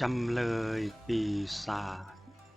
จำเลยปีศาจ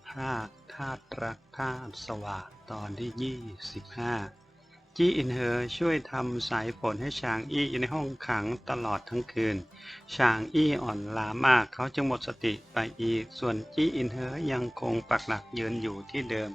ภาคธาตุรักธาตุสว่างตอนที่ 25 จี้อินเฮอช่วยทำสายฝนให้ชางอี้อยู่ในห้องขังตลอดทั้งคืน ชางอี้อ่อนล้ามากเขาจึงหมดสติไปอีก ส่วนจี้อินเฮอยังคงปักหลักยืนอยู่ที่เดิม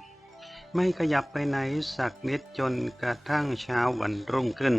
ไม่ขยับไปไหนสักนิดจนกระทั่งเช้าวันรุ่งขึ้น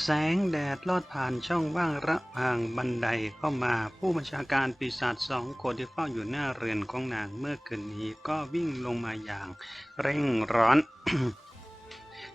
แสงแดดลอดผ่านช่องว่างระหว่างบันไดเข้ามาผู้บัญชาการปีศาจสองคนที่เฝ้าอยู่หน้าเรือนของนางเมื่อคืนนี้ก็วิ่งลงมาอย่างเร่งร้อน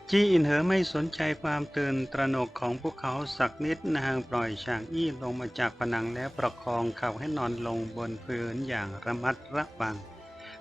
จีอินเหอไม่สนใจความตื่นตระหนกของพวกเขาสักนิดนางปล่อยช่างอี้ลงมาจากผนังแล้วประคองเขาให้นอนลงบนพื้นอย่างระมัดระวัง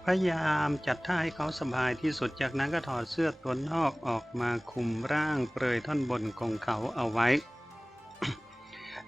พยายามจัดท่าให้เขาสบายที่สุดจากนั้นก็ถอดเสื้อตัวนอกออกมาคุมร่างเปลยท่อนบนของเขาเอาไว้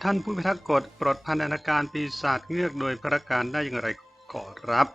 ท่านผู้พิทักษ์กฎปลดพันธนาการปีศาจเงือกโดยประการได้อย่างไรขอรับ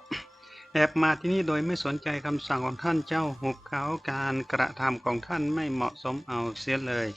แอบมาที่นี่โดยไม่สนใจคำสั่งของท่านเจ้าหุบเขาการกระทำของท่านไม่เหมาะสมเอาเสียเลย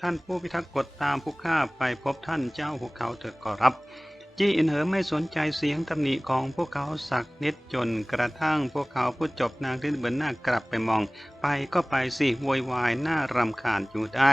ท่านผู้พิทักษ์กฎตามผู้ฆ่าไปพบท่านเจ้าหุบเขาเถิดขอรับ จี้อินเหอไม่สนใจเสียงตำหนิของพวกเขาสักนิดจนกระทั่งพวกเขาพูดจบนางที่เบือนหน้ากลับไปมอง ไปก็ไปสิโวยวายหน้ารำคาญอยู่ได้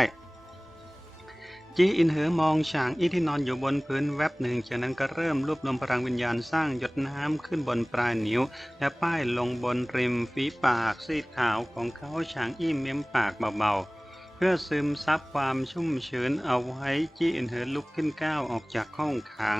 จีอินเหอมองฉางอี้ที่นอนอยู่บนพื้นแวบหนึ่งจากนั้นก็เริ่มรวบรวมพลังวิญญาณสร้างหยดน้ำขึ้นบนปลายนิ้ว และป้ายลงบนริมฝีปากซีดขาวของเขาฉางอี้เม้มปากเบาๆ เพื่อซึมซับความชุ่มชื้นเอาไว้จีอินเหอลุกขึ้นก้าวออกจากห้องขัง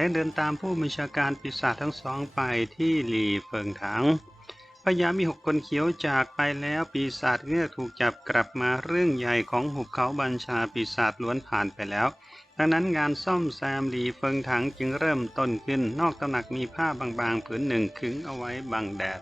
และเดินตามผู้บัญชาการปีศาจทั้งสองไปที่หลีเฟิงถังพญามีหกคนเขียวจากไปแล้วปีศาจเงือกถูกจับกลับมาเรื่องใหญ่ของหุบเขาบัญชาปีศาจล้วนผ่านไปแล้ว ดังนั้นงานซ่อมแซมหลีเฟิงถังจึงเริ่มต้นขึ้น นอกตำหนักมีผ้าบางๆผืนหนึ่งขึงเอาไว้บังแดด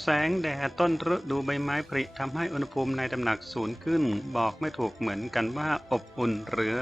แสงแดดต้นฤดูใบไม้ผลิทำให้อุณหภูมิในตำหนักสูงขึ้น บอกไม่ถูกเหมือนกันว่าอบอุ่นหรือ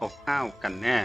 อบอ้าวกันแน่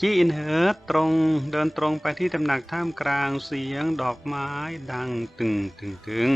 จี้อินเหอตรงเดินตรงไปที่ตำหนักท่ามกลางเสียงดอกไม้ดังตึงตึงตึง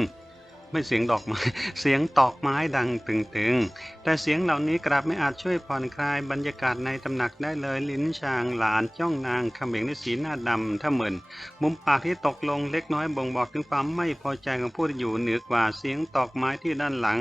ไม่เสียงดอกไม้ เสียงตอกไม้ดังตึงตึงแต่เสียงเหล่านี้กลับไม่อาจช่วยผ่อนคลายบรรยากาศในตำหนักได้เลย ลิ้นชางหลานจ้องนางเขม็งด้วยสีหน้าดำถ้าเหมือนมุมปากที่ตกลงเล็กน้อยบ่งบอกถึงความไม่พอใจของผู้ที่อยู่เหนือกว่าเสียงตอกไม้ที่ด้านหลัง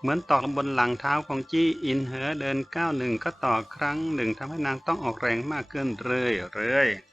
เหมือนตอกบนหลังเท้าของจี้อินเหอเดินก้าวหนึ่งก็ต่อครั้งหนึ่งทำให้นางต้องออกแรงมากขึ้นเรื่อยเรื่อยๆ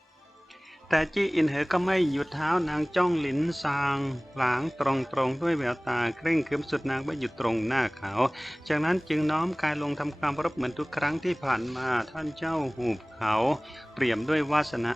แต่จี้อินเหอก็ไม่หยุดเท้านางจ้องหลินซางหลางตรงตรงๆด้วยแววตาเคร่งครึมสุดนางไม่หยุดตรงหน้าเขา จากนั้นจึงน้อมกายลงทำความรพเหมือนทุกครั้งที่ผ่านมาท่านเจ้าหูบเขา เปรียมด้วยวาสนา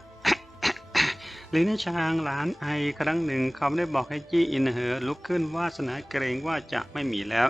ลินชางหลานไอครั้งหนึ่งเขาได้บอกให้จี้อินเหอลุกขึ้นวาสนาเกรงว่าจะไม่มีแล้ว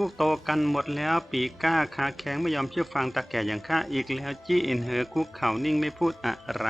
ลูกๆโตกันหมดแล้วปีก้าขาแข็งไม่ยอมเชื่อฟังตาแก่อย่างข้าอีกแล้วจี้อินเหอคุกเข่านิ่งไม่พูดอะไร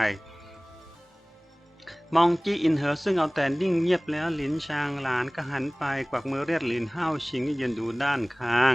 มองจี้อินเหอซึ่งเอาแต่นิ่งเงียบแล้วหลินชางหลานก็หันไปกวักมือเรียกหลินห้าวชิงที่ยืนดูด้านข้าง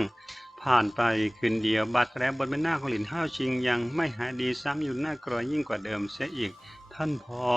ผ่านไปคืนเดียวบาดแผลบนใบหน้าของหลินห้าวชิงยังไม่หายดีซ้ำอยู่หน้ากรอยยิ่งกว่าเดิมเสียอีก ท่านพ่อ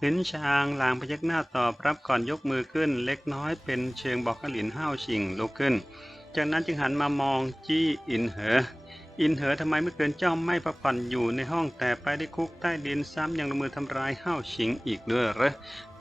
หลินชางลางพยักหน้าตอบรับก่อนยกมือขึ้น เล็กน้อยเป็นเชิงบอกให้หลินห้าวชิงลุกขึ้น จากนั้นจึงหันมามองจี้อินเหอ อินเหอทำไมเมื่อคืนเจ้าไม่พักผ่อนอยู่ในห้องแต่ไปได้คุกใต้ดินซ้ำยังลงมือทำร้ายห้าวชิงอีกด้วยเหรอ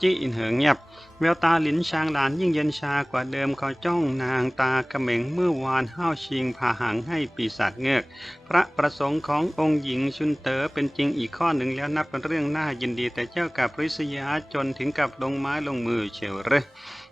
จี้อินเหอเงียบ แววตาหลินชางหลานยิ่งเย็นชากว่าเดิมเขาจ้องนางตาเขม็งเมื่อวานห้าวชิงพาหางให้ปีศาจเงือก พระประสงค์ขององค์หญิงชุนเต๋อเป็นจริงอีกข้อหนึ่งแล้วนับเป็นเรื่องน่ายินดีแต่เจ้ากับริษยาจนถึงกับลงไม้ลงมือเฉียวเหรอ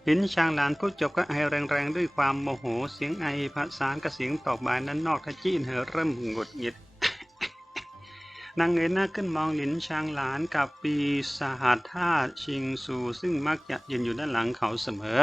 ลินชางหลานพูดจบก็ไอแรงๆ ด้วยความโมโหเสียงไอผสานกับเสียงตอบบายนั้นนอกทจีนเหอเริ่มหงุดหงิดนางเงยหน้าขึ้นมองหลินชางหลานกับปีสหัสท่าชิงซูซึ่งมักจะยืนอยู่ด้านหลังเขาเสมอ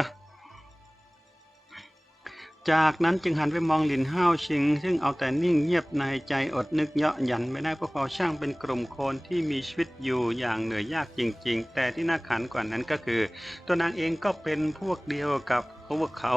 จากนั้นจึงหันไปมองหลินห้าวชิง ซึ่งเอาแต่นิ่งเงียบในใจอดนึกเยาะหยันไม่ได้เพราะเขาช่างเป็นกลุ่มคนที่มีชีวิตอยู่อย่างเหนื่อยยากจริง ๆ แต่ที่น่าขันกว่านั้นก็คือ ตัวนางเองก็เป็นพวกเดียวกับพวกเขา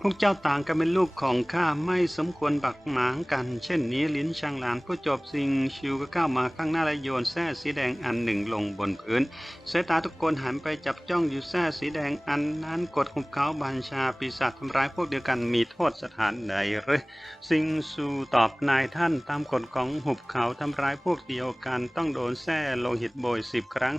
พวกเจ้าต่างกันเป็นลูกของข้าไม่สมควรบักหมางกัน เช่นนี้ลิ้นช่างหลานผู้จบสิงชิวก็ก้าวมาข้างหน้าและโยนแส้สีแดงอันหนึ่งลงบนพื้นสายตาทุกคนหันไปจับจ้องอยู่แส้สีแดงอันนั้นกดหุบเขาบัญชาปีศาจทำร้ายพวกเดียวกันมีโทษสถานใดหรือสิงซูตอบนายท่านตามกฎของหุบเขาทำร้ายพวกเดียวกันต้องโดนแส้โลหิตโบยสิบครั้ง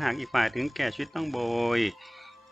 หากอีกฝ่ายถึงแก่ชีวิตต้องโบย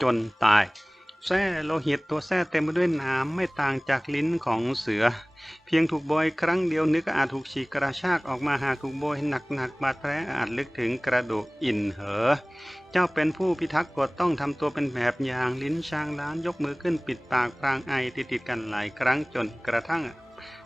จนตาย แส้โลหิตตัวแส้เต็มไปด้วยน้ำไม่ต่างจากลิ้นของเสือ เพียงถูกโบยครั้งเดียวนึกอาจถูกฉีกกระชากออกมาหากถูกโบยหนักๆบาดแผลอาจลึกถึงกระดูกอินเหอ เจ้าเป็นผู้พิทักษ์กฎต้องทำตัวเป็นแบบอย่างลิ้นช้างล้านยกมือขึ้นปิดปากพรางไอติดติดๆกันหลายครั้งจนกระทั่ง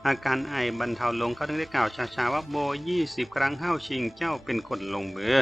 อาการไอบรรเทาลงเขาถึงได้กล่าวช้าๆว่าโบยี่สิบครั้งห้าวชิงเจ้าเป็นคนลงมือ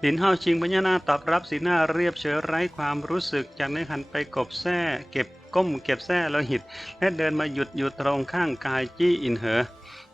หลินเฮาชิงพญานาตอบรับสีหน้าเรียบเฉยไร้ความรู้สึก จากนั้นหันไปกบแส้เก็บก้มเก็บแส้โลหิต และเดินมาหยุดอยู่ตรงข้างกายจี้อินเหอ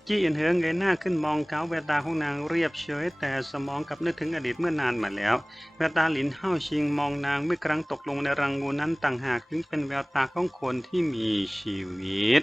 จี้อินเหอเงยหน้าขึ้นมองเขาแววตาของนางเรียบเฉยแต่สมองกลับนึกถึงอดีตเมื่อนานมาแล้วแววตาหลินเฮาชิงมองนางเมื่อครั้งตกลงในรังงูนั้นต่างหากถึงเป็นแววตาของคนที่มีชีวิต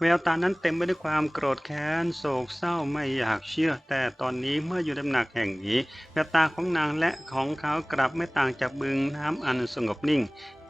แววตานั้นเต็มไปด้วยความโกรธแค้นโศกเศร้าไม่อยากเชื่อ แต่ตอนนี้เมื่ออยู่ในตำหนักแห่งนี้แววตาของนางและของเขากลับไม่ต่างจากบึงน้ำอันสงบนิ่ง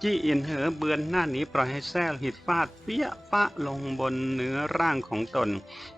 จี้อินเหอเบือนหน้านี้ปล่อยให้แซ่หิดฟาดเปี้ยปะลงบนเนื้อร่างของตน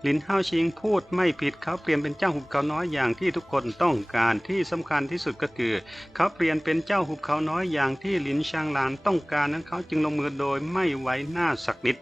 ลินเฮาชิงพูดไม่ผิดเขาเปลี่ยนเป็นเจ้าหุบเขาน้อยอย่างที่ทุกคนต้องการที่สำคัญที่สุดก็คือ เขาเปลี่ยนเป็นเจ้าหุบเขาน้อยอย่างที่ลินชางหลานต้องการนั้นเขาจึงลงมือโดยไม่ไว้หน้าสักนิด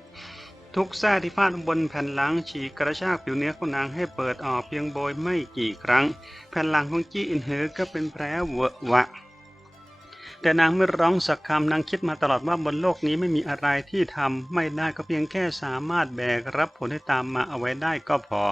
ทุกแส้ที่ฟาดบนแผ่นหลังฉีกกระชากผิวเนื้อของนางให้เปิดออกเพียงโบยไม่กี่ครั้ง แผ่นหลังของจี้อินเหอก็เป็นแผลเวอะวะ แต่นางไม่ร้องสักคำนางคิดมาตลอดว่าบนโลกนี้ไม่มีอะไรที่ทำไม่ได้ก็เพียงแค่สามารถแบกรับผลให้ตามมาเอาไว้ได้ก็พอ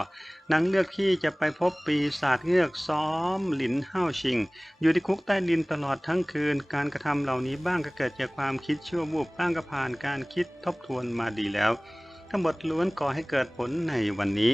นางเลือกที่จะไปพบปีศาจเงือกซ้อมหลินห้าวชิง อยู่ที่คุกใต้ดินตลอดทั้งคืน การกระทำเหล่านี้บ้างก็เกิดจากความคิดชั่ววูบบ้างก็ผ่านการคิดทบทวนมาดีแล้ว ทั้งหมดล้วนก่อให้เกิดผลในวันนี้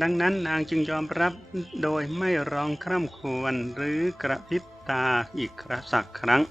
ดังนั้นนางจึงยอมรับโดยไม่ร้องคร่ำครวญหรือกระพริบตาอีกครั้งสักครั้ง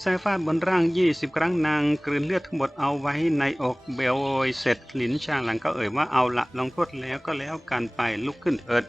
แส่ฟาดบนร่างยี่สิบครั้งนางกลืนเลือดทั้งหมดเอาไว้ในอกเบลโอยเสร็จหลินช่างหลังก็เอ่ยว่าเอาละลองโทษแล้วก็แล้วกันไปลุกขึ้นเถิด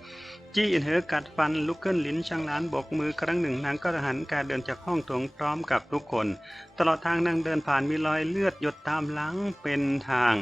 จี้อินเหอกัดฟันลุกขึ้นลิ้นช่างล้านบกมือครั้งหนึ่งนางก็หันกายเดินจากห้องโถงพร้อมกับทุกคน ตลอดทางนางเดินผ่านมีรอยเลือดหยดตามหลังเป็นทาง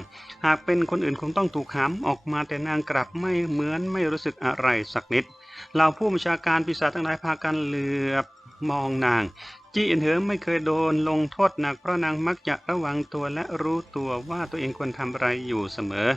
หากเป็นคนอื่นคงต้องถูกหามออกมาแต่นางกลับไม่เหมือนไม่รู้สึกอะไรสักนิดเหล่าผู้บัญชาการปีศาจทั้งหลายพากันเหลือบมองนาง จี้อินเหอไม่เคยโดนลงโทษหนักเพราะนางมักจะระวังตัวและรู้ตัวว่าตัวเองควรทำอะไรอยู่เสมอ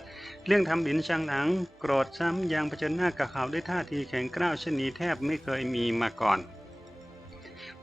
เรื่องทำหลินช่างหลัง โกรธซ้ำยังเผชิญหน้ากับเขาด้วยท่าทีแข็งกร้าวเช่นนี้แทบไม่เคยมีมาก่อน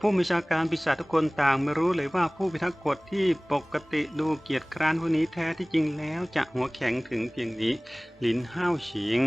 ผู้บัญชาการปีศาจทุกคนต่างไม่รู้เลยว่าผู้พิทักษ์กฎที่ปกติดูเกียรติคร้านผู้นี้แท้ที่จริงแล้วจะหัวแข็งถึงเพียงนี้หลินห้าวฉิง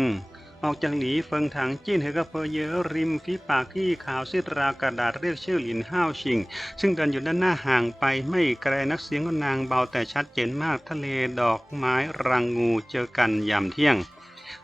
ออกจากหลีเฟิงถังจิ้นเหอกระเพอเยอะริมฝีปากที่ขาวซีดรากระดาษเรียกชื่อหลินห้าวชิง ซึ่งเดินอยู่ด้านหน้าห่างไปไม่ไกลนักเสียงของนางเบาแต่ชัดเจนมากทะเลดอกไม้รังงูเจอกันยามเที่ยง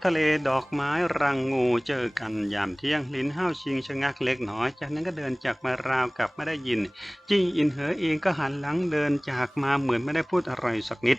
ทะเลดอกไม้รังงูเจอกันยามเที่ยงลินห้าวชิงชะงักเล็กน้อย จากนั้นก็เดินจากมาราวกับไม่ได้ยิน จี้อินเหอเองก็หันหลังเดินจากมาเหมือนไม่ได้พูดอะไรสักนิด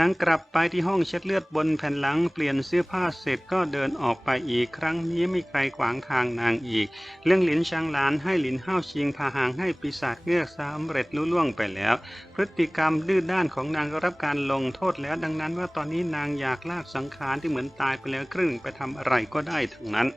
นางกลับไปที่ห้องเช็ดเลือดบนแผ่นหลังเปลี่ยนเสื้อผ้าเสร็จก็เดินออกไปอีกครั้งนี้ไม่ใครขวางทางนางอีก เรื่องหลินชางหลานให้หลินห้าวชิงพาหางให้ปีศาจเงือกสำเร็จลุล่วงไปแล้ว พฤติกรรมดื้อด้านของนางก็รับการลงโทษแล้ว ดังนั้นว่าตอนนี้นางอยากลากสังขารที่เหมือนตายไปแล้วครึ่งไปทำอะไรก็ได้ทั้งนั้น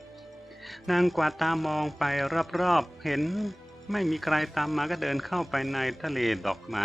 นางกวาดตามองไปรอบๆเห็น ไม่มีใครตามมาก็เดินเข้าไปในทะเลดอกไม้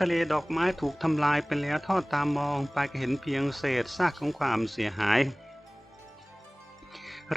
ทะเลดอกไม้ถูกทำลายไปแล้วทอดตามมองไปก็เห็นเพียงเศษซากของความเสียหาย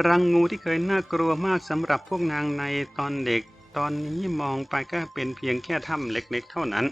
รังงูที่เคยน่ากลัวมากสำหรับพวกนางในตอนเด็ก ตอนนี้มองไปก็เป็นเพียงแค่ถ้ำเล็กๆเท่านั้น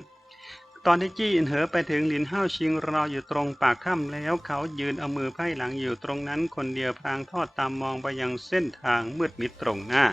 ตอนที่จี้อินเหอไปถึงหลินห้าวชิงรออยู่ตรงปากถ้ำแล้วเขายืนเอามือไพ่หลังอยู่ตรงนั้นคนเดียวพลางทอดตามมองไปยังเส้นทางมืดมิดตรงหน้า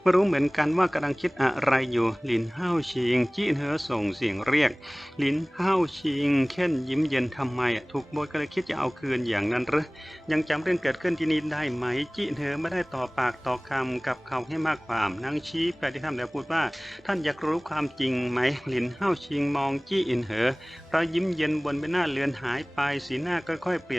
ไม่รู้เหมือนกันว่ากำลังคิดอะไรอยู่หลินห้าวชิง จี้อินเหอส่งเสียงเรียก หลินห้าวชิงเค้นยิ้มเย็นทำไมถูกโบยก็เลยคิดจะเอาคืนอย่างนั้นหรือยังจำเรื่องเกิดขึ้นที่นี่ได้ไหม จี้อินเหอไม่ได้ต่อปากต่อคำกับเขาให้มากความนางชี้ไปที่ถ้ำแล้วพูดว่า ท่านอยากรู้ความจริงไหมหลินห้าวชิงมองจี้อินนเหอรอยยิ้มเย็นบนใบหน้าเลือนหายไปสีหน้าค่อยๆเปลี่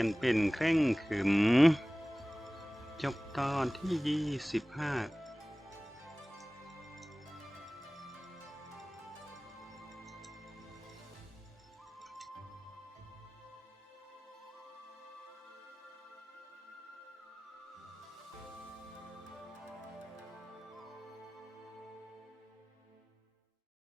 ยนเป็นเคร่งขรึม จบตอนที่ยี่สิบห้า